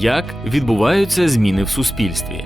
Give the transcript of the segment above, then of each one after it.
як відбуваються зміни в суспільстві.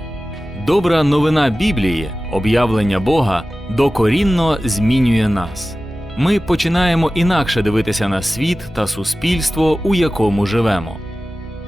Добра новина Біблії, об'явлення Бога, докорінно змінює нас. Ми починаємо інакше дивитися на світ та суспільство, у якому живемо.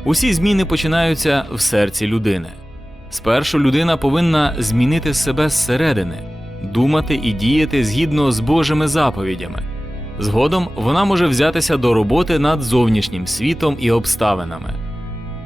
Усі зміни починаються в серці людини. Спершу людина повинна змінити себе зсередини, думати і діяти згідно з Божими заповідями. Згодом вона може взятися до роботи над зовнішнім світом і обставинами.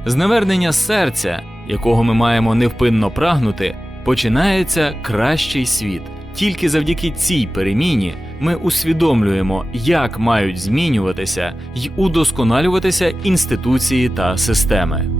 З навернення серця, якого ми маємо невпинно прагнути, починається кращий світ. Тільки завдяки цій переміні ми усвідомлюємо, як мають змінюватися й удосконалюватися інституції та системи.